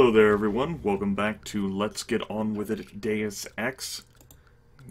Hello there everyone, welcome back to Let's Get On With It Deus Ex.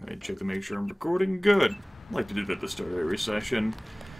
I check to make sure I'm recording good. I like to do that at the start of every session.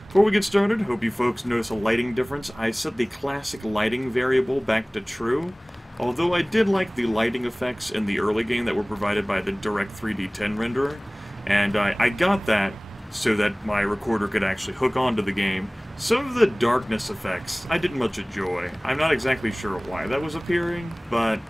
Before we get started, hope you folks notice a lighting difference. I set the classic lighting variable back to true, although I did like the lighting effects in the early game that were provided by the Direct 3D 10 renderer, and I, I got that so that my recorder could actually hook onto the game. Some of the darkness effects I didn't much enjoy. I'm not exactly sure why that was appearing, but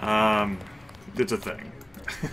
um, it's a thing.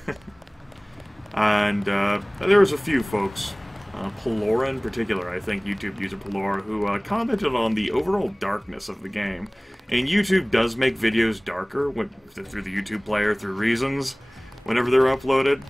and uh, there was a few folks, uh, Pelora in particular, I think YouTube user Pelora, who uh, commented on the overall darkness of the game. And YouTube does make videos darker when, through the YouTube player, through reasons, whenever they're uploaded.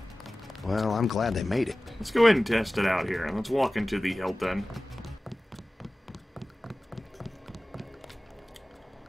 Well, I'm glad they made it. Let's go ahead and test it out here. And let's walk into the Hilton.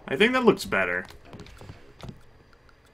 I think that looks better.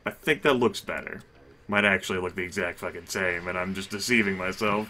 I think that looks better. Might actually look the exact fucking same, and I'm just deceiving myself.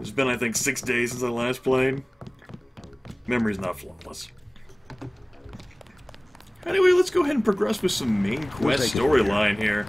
It's been, I think, six days since I last played. Memory's not flawless. Anyway, let's go ahead and progress with some main quest storyline here.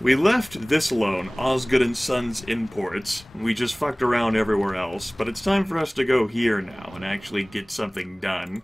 We left this alone, Osgood and Sons Imports. We just fucked around everywhere else, but it's time for us to go here now and actually get something done.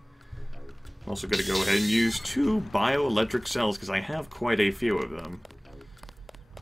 I'm also going to go ahead and use two bioelectric cells, because I have quite a few of them.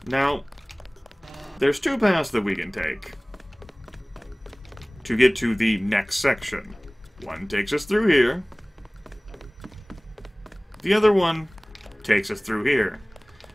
Now, there's two paths that we can take to get to the next section. One takes us through here. The other one takes us through here.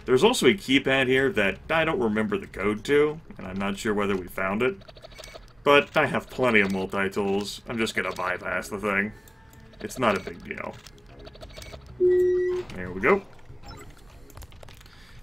There's also a keypad here that I don't remember the code to, and I'm not sure whether we found it. But I have plenty of multi-tools. I'm just gonna bypass the thing. It's not a big deal. There we go.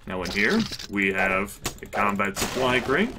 Now in here, we have a combat supply crate,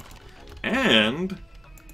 and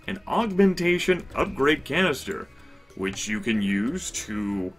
an augmentation upgrade canister, which you can use to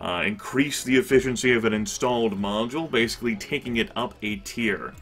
uh, increase the efficiency of an installed module, basically taking it up a tier.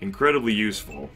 Incredibly useful.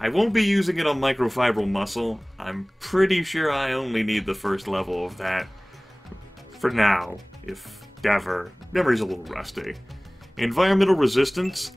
I won't be using it on microfibril muscle. I'm pretty sure I only need the first level of that. For now, if ever. Memory's a little rusty. Environmental resistance,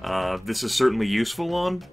uh, this is certainly useful on,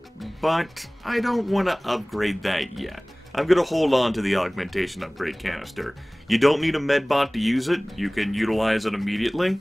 but I don't want to upgrade that yet. I'm going to hold on to the augmentation upgrade canister. You don't need a medbot to use it. You can utilize it immediately.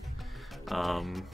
Um,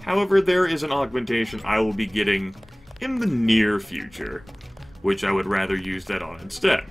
however, there is an augmentation I will be getting in the near future, which I would rather use that on instead.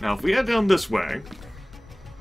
Now, if we head down this way,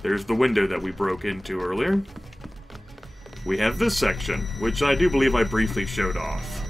there's the window that we broke into earlier. We have this section, which I do believe I briefly showed off.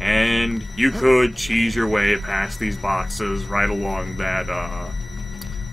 And you could cheese your way past these boxes right along that, uh,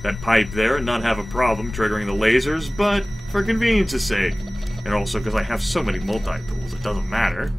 that pipe there and not have a problem triggering the lasers, but for convenience's sake, and also because I have so many multi-tools, it doesn't matter.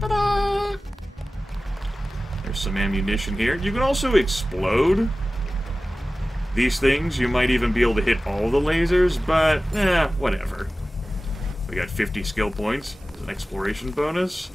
Ta-da! There's some ammunition here. You can also explode these things. You might even be able to hit all the lasers, but, eh, whatever. We got 50 skill points as an exploration bonus.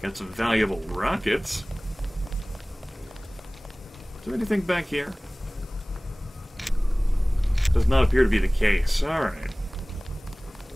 Got some valuable rockets. Is there anything back here? Does not appear to be the case. Alright.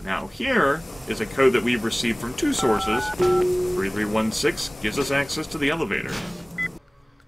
Now here is a code that we've received from two sources. 3316 gives us access to the elevator.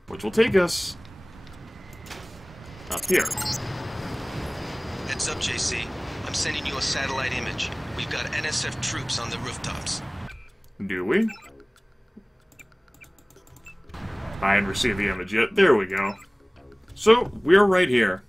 Which will take us up here. Heads up, JC. I'm sending you a satellite image. We've got NSF troops on the rooftops. Do we? I haven't received the image yet. There we go. So, we're right here.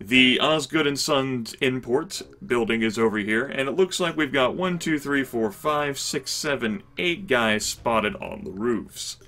The Osgood and Sons Imports building is over here, and it looks like we've got one, two, three, four, five, six, seven, eight guys spotted on the roofs.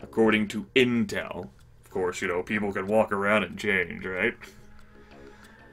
According to Intel. Course, you know, people can walk around and change, right?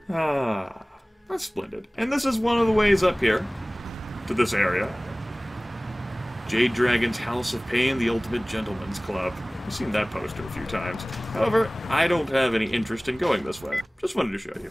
Ah, that's splendid. And this is one of the ways up here to this area. Jade Dragon's House of Pain, the Ultimate Gentleman's Club. I've seen that poster a few times. However, I don't have any interest in going this way. Just wanted to show you.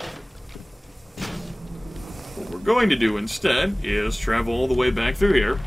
What we're going to do instead is travel all the way back through here.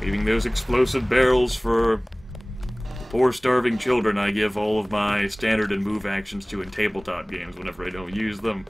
Leaving those explosive barrels for poor starving children I give all of my standard and move actions to in tabletop games whenever I don't use them.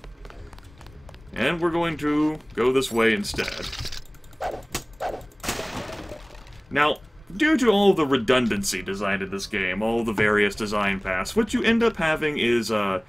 And we're going to go this way instead. Now, due to all the redundancy designed in this game, all the various design paths, what you end up having is uh,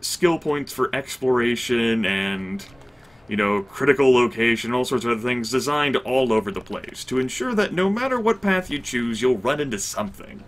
skill points for exploration and, you know, critical location, all sorts of other things designed all over the place to ensure that no matter what path you choose, you'll run into something.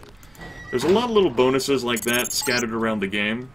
There's a lot of little bonuses like that scattered around the game,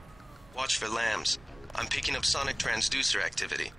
Watch for LAMs. I'm picking up sonic transducer activity.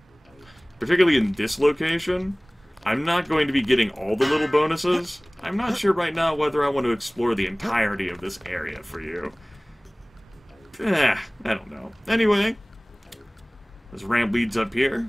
particularly in this location. I'm not going to be getting all the little bonuses. I'm not sure right now whether I want to explore the entirety of this area for you. Eh, I don't know. Anyway, this ramp leads up here,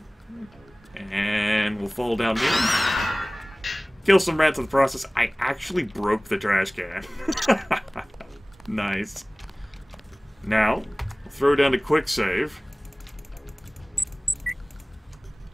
and we'll fall down here. Kill some rats in the process. I actually broke the trash can. nice. Now, throw down a quick save.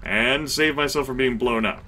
And save myself from being blown up.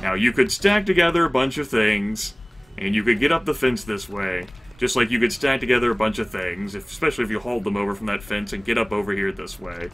Now, you could stack together a bunch of things, and you could get up the fence this way, just like you could stack together a bunch of things, especially if you hauled them over from that fence and get up over here this way.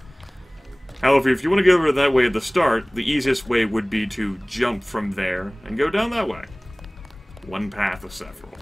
However, if you want to go over that way at the start, the easiest way would be to jump from there and go down that way. One path of several.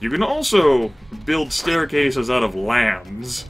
You can also build staircases out of LAMs.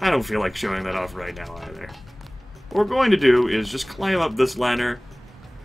I don't feel like showing that off right now either. What we're going to do is just climb up this ladder.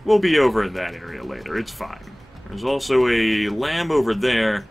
We'll be over in that area later, it's fine. There's also a LAM over there.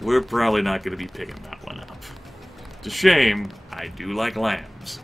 We're probably not going to be picking that one up. It's a shame, I do like LAMs.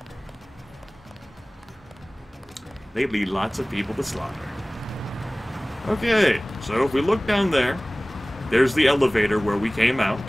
They lead lots of people to slaughter. Okay, so if we look down there, there's the elevator where we came out.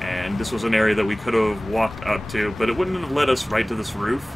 And this was an area that we could have walked up to, but it wouldn't have led us right to this roof.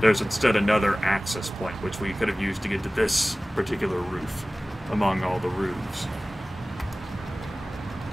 There's instead another access point, which we could have used to get to this particular roof, among all the roofs.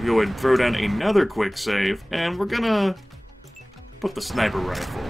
We Go ahead and throw down another quick save, and we're gonna put the sniper rifle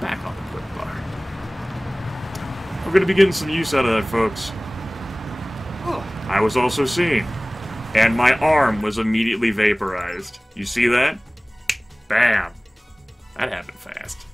back on the quick bar. We're gonna be getting some use out of that, folks. Oh. I was also seen. And my arm was immediately vaporized. You see that? Bam. That happened fast.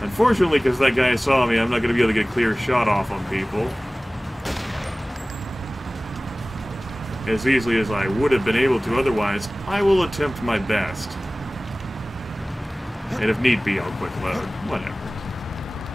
Unfortunately, because that guy saw me, I'm not going to be able to get a clear shot off on people. As easily as I would have been able to otherwise, I will attempt my best. And if need be, I'll quick load. Whatever.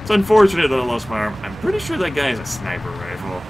It's unfortunate that I lost my arm. I'm pretty sure that guy has a sniper rifle.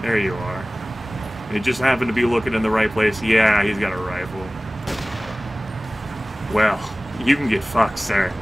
There you are. It just happened to be looking in the right place. Yeah, he's got a rifle. Well, you can get fucked, sir.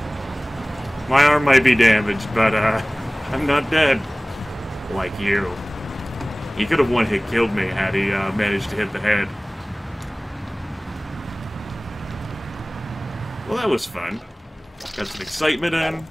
My arm might be damaged, but, uh, I'm not dead. Like you. He could have one-hit killed me had he, uh, managed to hit the head. Well, that was fun. Got some excitement in.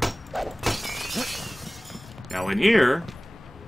Now in here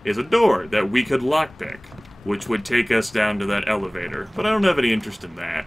is a door that we could lockpick, which would take us down to that elevator. But I don't have any interest in that.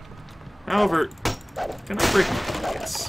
However, can I break... Yes.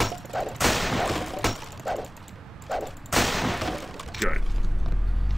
Good.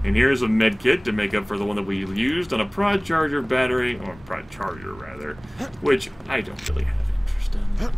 And here's a med kit to make up for the one that we used on a prod charger battery, or prod charger rather, which I don't really have interest in.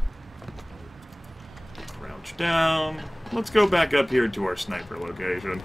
Crouch down. Let's go back up here to our sniper location.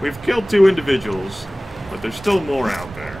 We've killed two individuals, but there's still more out there.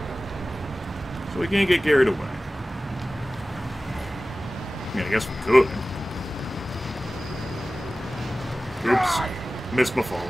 So we can't get carried away. I mean, I guess we could. Oops. Missed my fall.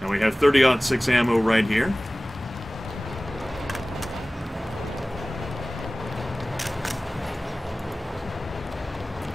Now we have 30 6 ammo right here.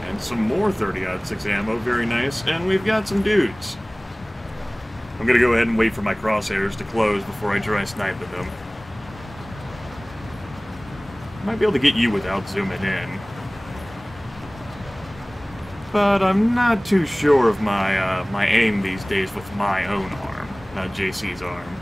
And some more 30 6 ammo, very nice. And we've got some dudes. I'm gonna go ahead and wait for my crosshairs to close before I try sniping them. Might be able to get you without zooming in. But I'm not too sure of my, uh, my aim these days with my own arm, now JC's arm.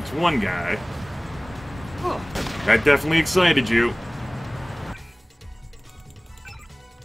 It's one guy. Oh. That definitely excited you.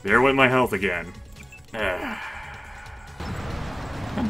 There went my health again. I'm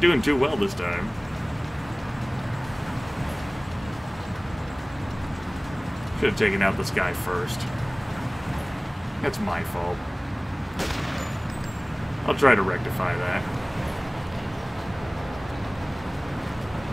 doing too well this time. Should have taken out this guy first. That's my fault. I'll try to rectify that.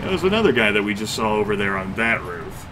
There's another guy that we just saw over there on that roof.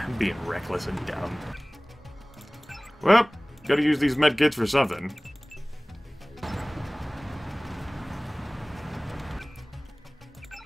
I'm being reckless and dumb. Well, gotta use these med kits for something.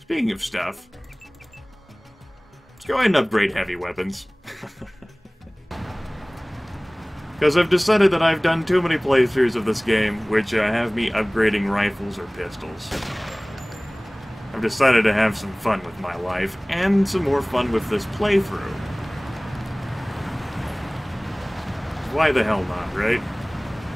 Speaking of stuff, let's go ahead and upgrade heavy weapons. Because I've decided that I've done too many playthroughs of this game, which uh, have me upgrading rifles or pistols. I've decided to have some fun with my life, and some more fun with this playthrough. Why the hell not, right?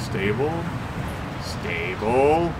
Stable. Stable.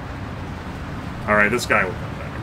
Alright, this guy will come back.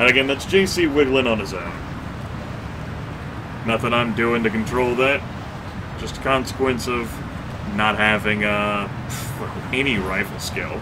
And again, that's JC wiggling on his own. Nothing I'm doing to control that. Just a consequence of not having, uh, any rifle skill.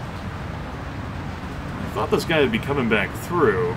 I thought this guy would be coming back through.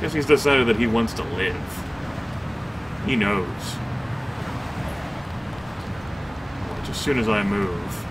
Guess he's decided that he wants to live. He knows. Watch as soon as I move.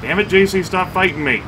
Damn it, JC, stop fighting me!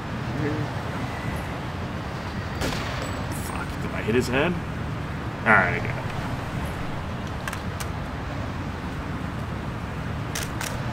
Fuck, did I hit his head? Alright, I got it.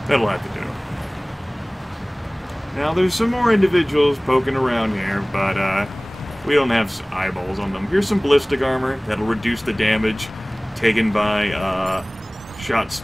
That'll have to do. Now, there's some more individuals poking around here, but, uh, we don't have eyeballs on them. Here's some ballistic armor that'll reduce the damage taken by, uh, shots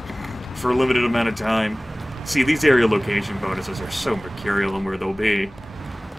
for a limited amount of time. See, these area location bonuses are so mercurial in where they'll be.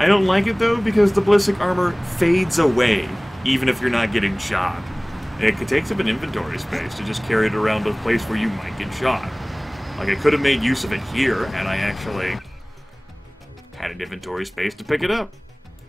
I don't like it, though, because the ballistic armor fades away, even if you're not getting shot. It takes up an inventory space to just carry it around to a place where you might get shot. Like, I could have made use of it here, and I actually had an inventory space to pick it up.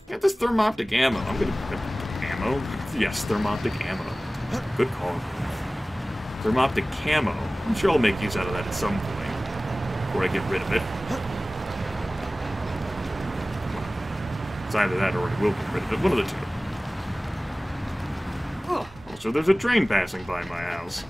Get this thermoptic ammo. I'm gonna... Ammo? Yes, thermoptic ammo. Good call. Thermoptic camo. I'm sure I'll make use out of that at some point. Before I get rid of it. It's either that or I will get rid of it. One of the two. Also, there's a train passing by my house.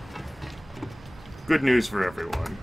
Good news for everyone.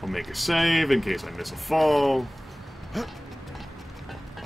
I'll make a save in case I miss a fall.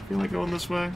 Feel like going this way?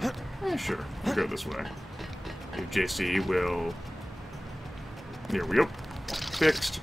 Yeah, sure. I'll go this way. If JC will... Here we go. Fixed.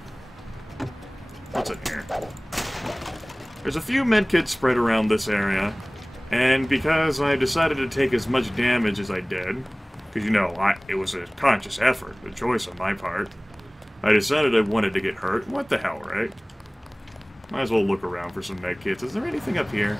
What's in here? There's a few medkits spread around this area, and because I decided to take as much damage as I did, because, you know, I, it was a conscious effort, a choice on my part, I decided I wanted to get hurt. What the hell, right? Might as well look around for some medkits. Is there anything up here?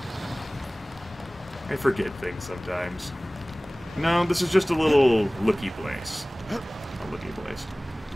I forget things sometimes. No, this is just a little looky place. A looky place.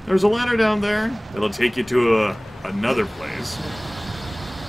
There's a ladder down there that'll take you to a, another place.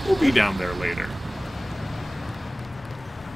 We'll be down there later.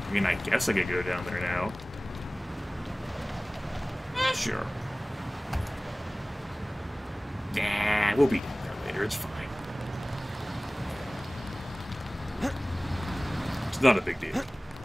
I mean, I guess I could go down there now. Sure. Nah, we'll be down there later. It's fine. It's not a big deal.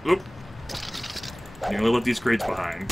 Oop. You only left these crates behind.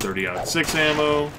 30 out 6 ammo.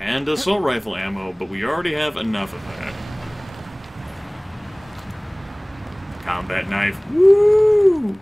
And assault rifle ammo, but we already have enough of that. Combat knife. Woo!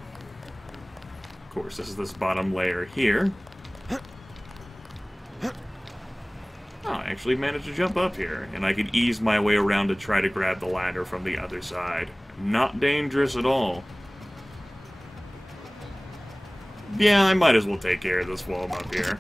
Course, this is this bottom layer here. Oh, I actually managed to jump up here, and I could ease my way around to try to grab the ladder from the other side. Not dangerous at all. Yeah, I might as well take care of this while I'm up here.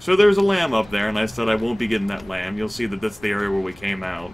So there's a LAM up there, and I said I won't be getting that LAM. You'll see that that's the area where we came out.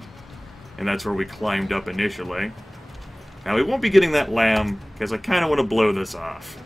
And that's where we climbed up initially. Now, we won't be getting that LAM, because I kind of want to blow this off.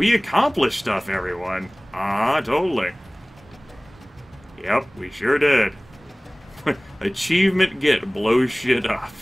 We accomplished stuff, everyone. Ah, totally. Yep, we sure did. Achievement get, blow shit up.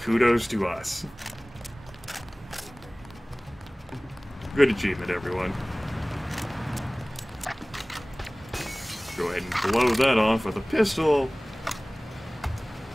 Kudos to us. Good achievement, everyone. Go ahead and blow that off with a pistol.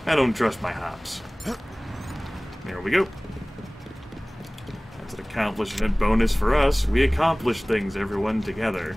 I don't trust my hops. There we go. Accomplishment bonus for us. We accomplished things, everyone, together.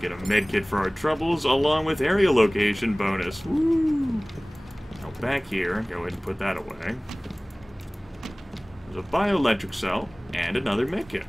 Get a medkit for our troubles, along with area location bonus. Woo! Now back here, go ahead and put that away. There's a bioelectric cell and another medkit.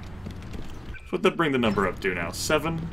So what that bring the number up to now? Seven.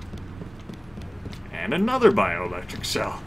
And another bioelectric cell.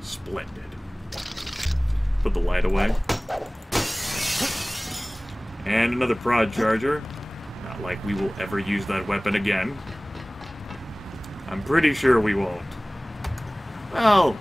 Splendid. Put the light away. And another prod charger. Not like we will ever use that weapon again. I'm pretty sure we won't. Well,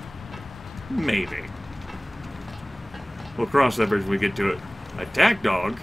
maybe. We'll cross that bridge when we get to it. Attack dog?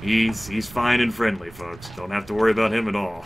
He's, he's fine and friendly, folks. Don't have to worry about him at all.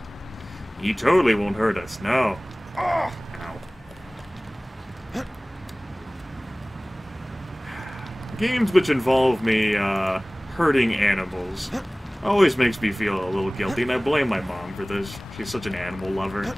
he totally won't hurt us, no. Oh, Games which involve me, uh, hurting animals always makes me feel a little guilty, and I blame my mom for this. She's such an animal lover.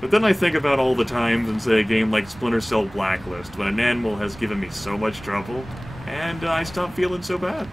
But then I think about all the times in, say, a game like Splinter Cell Blacklist, when an animal has given me so much trouble, and I stop feeling so bad.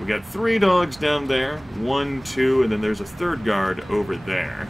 We got three dogs down there, one, two, and then there's a third guard over there.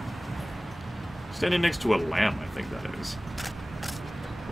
Standing next to a LAM, I think that is.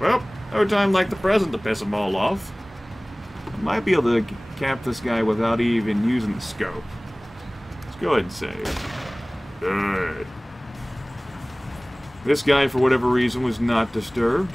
Well, no time like the present to piss them all off. I might be able to cap this guy without even using the scope. Let's go ahead and save. Good. This guy, for whatever reason, was not disturbed.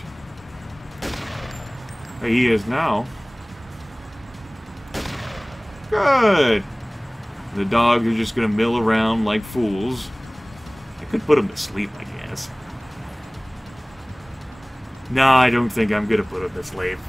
He is now. Good. The dogs are just gonna mill around like fools. I could put them to sleep, I guess. Nah, I don't think I'm gonna put them to sleep.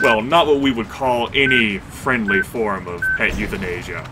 Well, not what we would call any friendly form of pet euthanasia.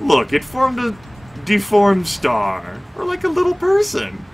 Look, it formed a deformed star. Or like a little person.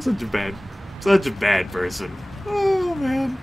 such a bad, such a bad person. Oh, man.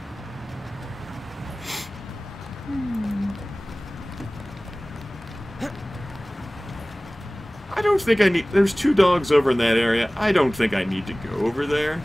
I don't think I need... There's two dogs over in that area. I don't think I need to go over there.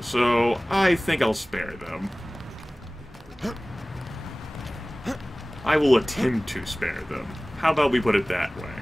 So, I think I'll spare them. I will attempt to spare them. How about we put it that way?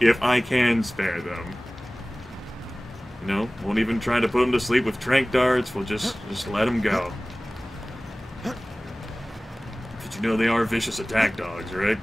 If I can spare them. You know, won't even try to put them to sleep with trank darts. We'll just, just let them go. But you know they are vicious attack dogs, right?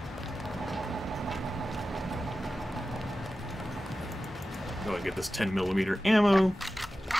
Go and get this 10 millimeter ammo.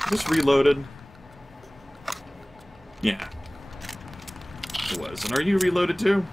Just reloaded. Yeah. It was. And are you reloaded too?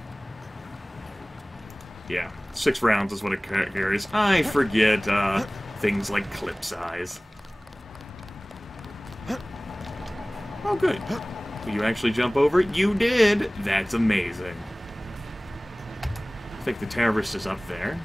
Yeah. Six rounds is what it carries. I forget uh, things like clip size. Oh, good. Will you actually jump over it? You did! That's amazing. I think the terrorist is up there.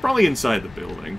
Probably inside the building.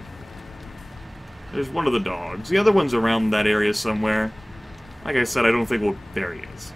There's one of the dogs. The other one's around that area somewhere. Like I said, I don't think we'll... There he is.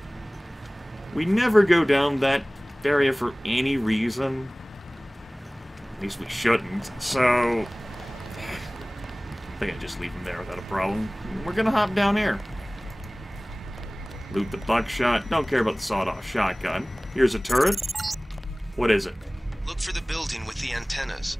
We never go down that area for any reason. At least we shouldn't. So... I think I just leave him there without a problem. We're gonna hop down here. Loot the buckshot. Don't care about the sawed-off shotgun. Here's a turret. What is it? Look for the building with the antennas.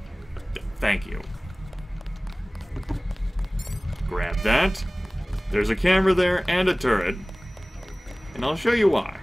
Thank you. Grab that. There's a camera there and a turret. And I'll show you why.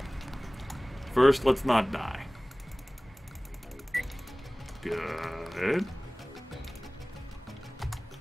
First, let's not die. Good.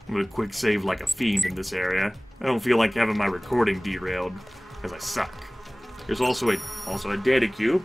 I'm gonna quick save like a fiend in this area. I don't feel like having my recording derailed, because I suck. There's also a also a data cube.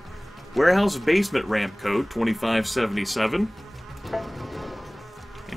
Warehouse basement ramp code 2577.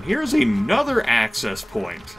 And here's another access point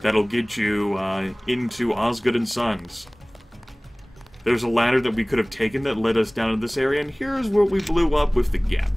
that'll get you uh, into Osgood and Sons. there's a ladder that we could have taken that led us down to this area, and here's where we blew up with the gap.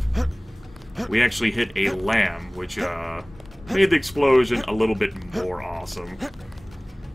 We actually hit a LAM, which uh, made the explosion a little bit more awesome.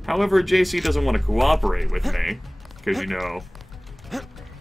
However, JC doesn't want to cooperate with me, because, you know,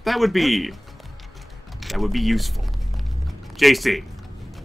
that would be... That would be useful. JC,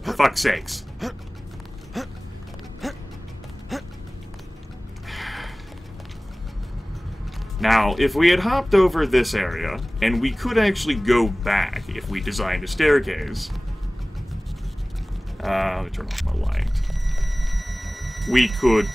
for fuck's sakes. Now, if we had hopped over this area, and we could actually go back if we designed a staircase... Uh, let me turn off my light. We could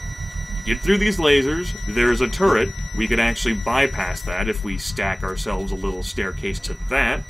get through these lasers, there's a turret, we could actually bypass that if we stack ourselves a little staircase to that,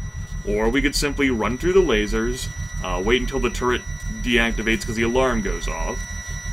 or we could simply run through the lasers, uh, wait until the turret deactivates because the alarm goes off,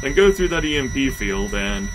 then go through that EMP field and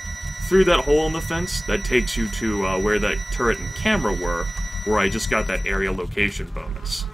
through that hole in the fence, that takes you to uh, where that turret and camera were, where I just got that area location bonus.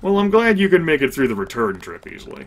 Well, I'm glad you can make it through the return trip easily.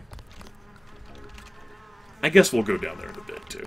I guess we'll go down there in a bit, too.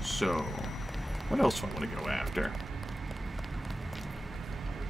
So, what else do I want to go after?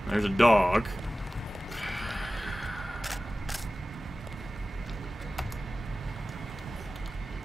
There's a dog.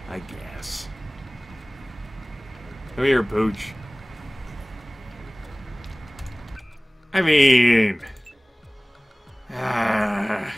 I guess. Come here, Pooch. I mean... Ah,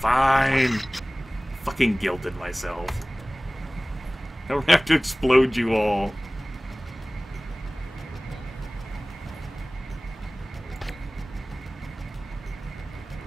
fine. Fucking guilted myself. I don't have to explode you all.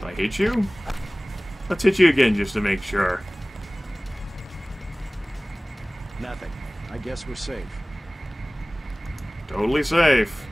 Do I hit you? Let's hit you again just to make sure. Nothing. I guess we're safe. Totally safe.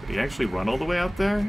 Did he actually run all the way out there?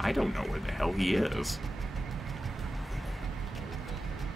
I don't know where the hell he is.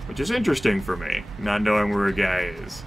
Which is interesting for me, not knowing where a guy is.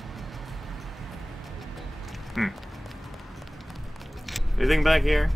Hmm. Anything back here?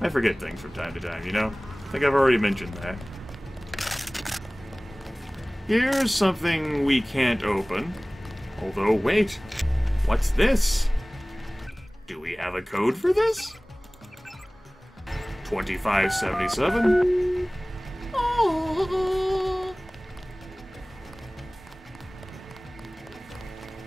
I forget things from time to time, you know? I think I've already mentioned that. Here's something we can't open. Although, wait. What's this? Do we have a code for this? 2577? Oh.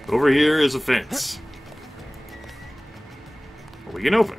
Over here is a fence. We can open.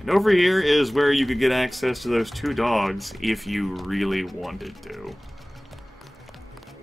And over here is where you could get access to those two dogs if you really wanted to.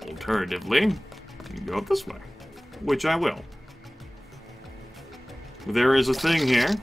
Alternatively, you can go up this way, which I will. There is a thing here.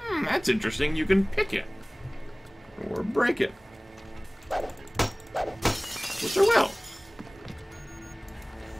Hmm, that's interesting. You can pick it. Or break it. Which I will.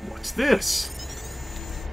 What's this?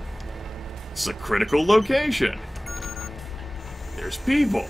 It's a critical location. There's people.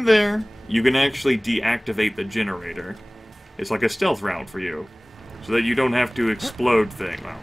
In there, you can actually deactivate the generator. It's like a stealth route for you. So that you don't have to explode things. Well,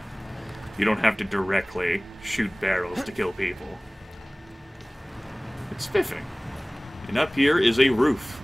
you don't have to directly shoot barrels to kill people. It's spiffing. And up here is a roof.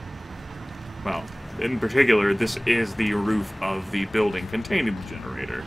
Well, in particular, this is the roof of the building containing the generator.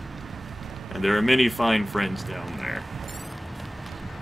And there are many fine friends down there.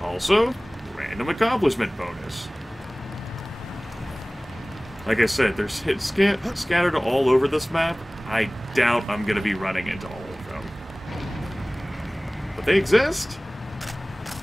Also, random accomplishment bonus. Like I said, there's scat scattered all over this map. I doubt I'm going to be running into all of them. But they exist.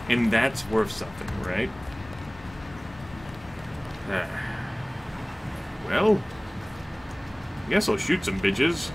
And that's worth something, right? well, I guess I'll shoot some bitches.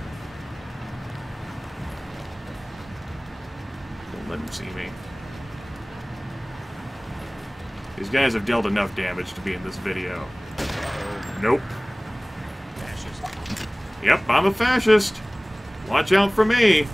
Don't let them see me. These guys have dealt enough damage to be in this video. Nope. Fascist. Yep, I'm a fascist. Watch out for me.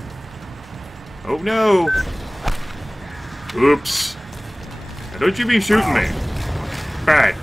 Oh no. Oops. Now don't you be shooting me. Bad.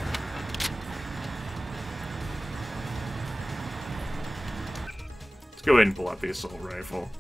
Let's go ahead and pull out the assault rifle.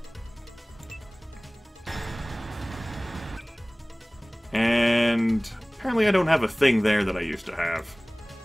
And Apparently I don't have a thing there that I used to have.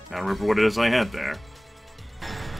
I don't remember what it is I had there.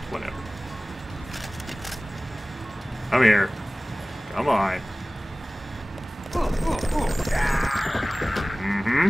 Whatever. Come here. Come on. Mm-hmm.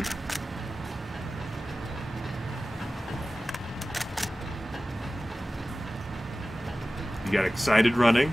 You got excited running.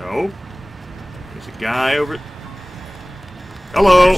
Oh. There's a guy over... Hello!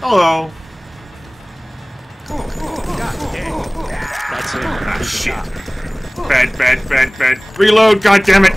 Hello! It. Ah, shit. Bad, bad, bad, bad. Reload, goddammit!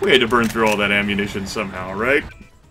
We had to burn through all that ammunition somehow, right?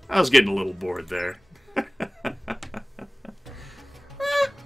I was getting a little bored there. We've,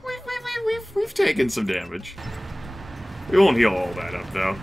we've, we've, we've taken some damage. We won't heal all that up, though.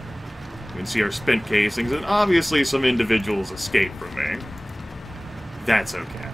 You can see our spent casings, and obviously some individuals escaped from me. That's okay.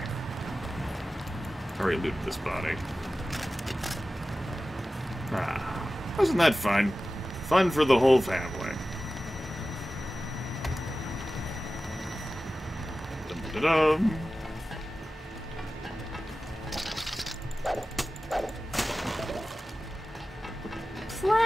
I already looted this body. Ah, wasn't that fun? Fun for the whole family. Dum-da-dum.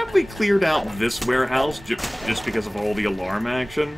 Probably cleared out this warehouse ju just because of all the alarm action.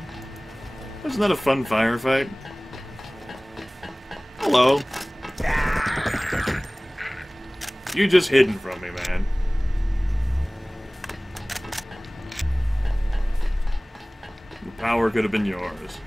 Wasn't that a fun firefight? Hello. You just hidden from me, man. The power could have been yours.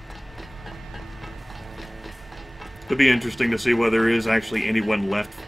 It'd be interesting to see whether there is actually anyone left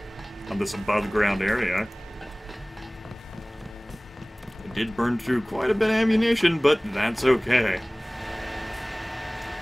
on this above ground area. Did burn through quite a bit of ammunition, but that's okay.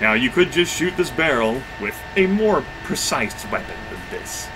Now, you could just shoot this barrel with a more precise weapon than this.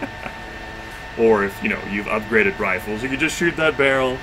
or if, you know, you've upgraded rifles, you could just shoot that barrel,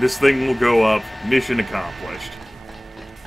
this thing will go up, mission accomplished.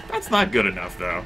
That's not good enough, though.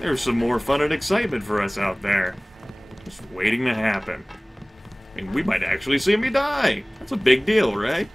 There's some more fun and excitement for us out there. Just waiting to happen. I mean, we might actually see me die. That's a big deal, right?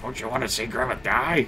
Don't you want to see Grandma die?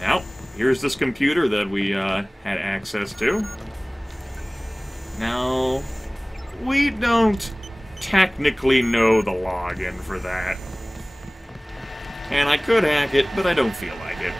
Now, here's this computer that we uh, had access to. Now, we don't technically know the login for that. And I could hack it, but I don't feel like it.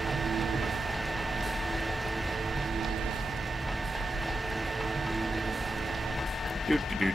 Do do do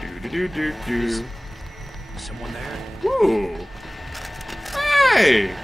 do do do do do. Someone there? Woo! Hey!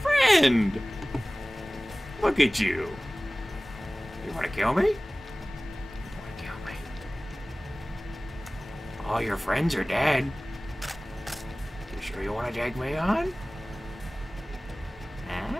Friend! Look at you. You wanna kill me? You wanna kill me? All your friends are dead. You sure you wanna take me on? Huh?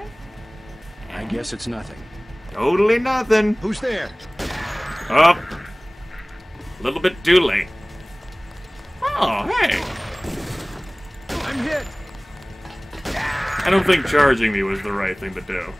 I guess it's nothing. Totally nothing. Who's there? Up. A little bit too late. Oh, hey. I'm hit. I don't think charging me was the right thing to do.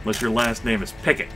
Unless your last name is Pickett.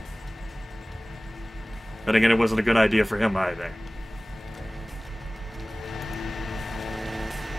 Then again, it wasn't a good idea for him either.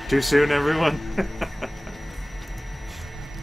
Too soon, everyone?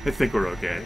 I think we're okay.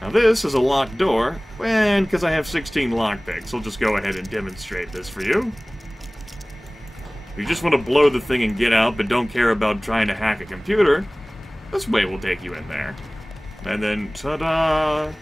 Now this is a locked door, and because I have 16 lockpicks, I'll just go ahead and demonstrate this for you. If you just want to blow the thing and get out, but don't care about trying to hack a computer, this way will take you in there. And then, ta-da!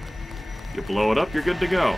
You blow it up, you're good to go.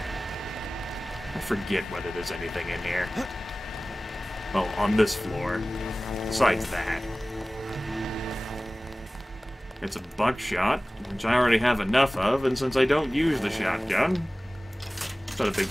I forget whether there's anything in here. Well, on this floor. Besides that. It's a buckshot, which I already have enough of, and since I don't use the shotgun... It's not a big...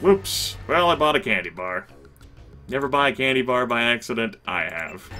Whoops. Well, I bought a candy bar. Never buy a candy bar by accident. I have.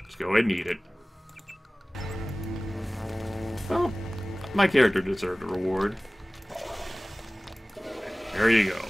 Let's go ahead and eat it. Well, my character deserved a reward. There you go.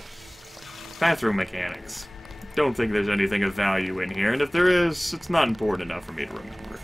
Bathroom mechanics. Don't think there's anything of value in here, and if there is, it's not important enough for me to remember.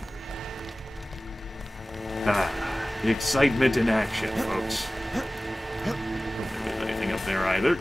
Ah, the excitement in action, folks. Don't think there's anything up there either.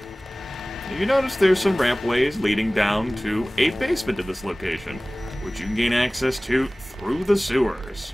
You notice there's some rampways leading down to a basement of this location, which you can gain access to through the sewers.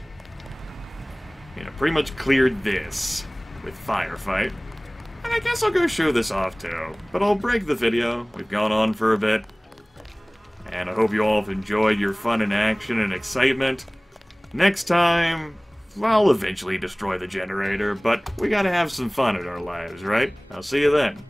You know, pretty much cleared this with Firefight. And I guess I'll go show this off too. But I'll break the video. We've gone on for a bit. And I hope you all have enjoyed your fun and action and excitement. Next time, I'll eventually destroy the generator, but we gotta have some fun in our lives, right? I'll see you then.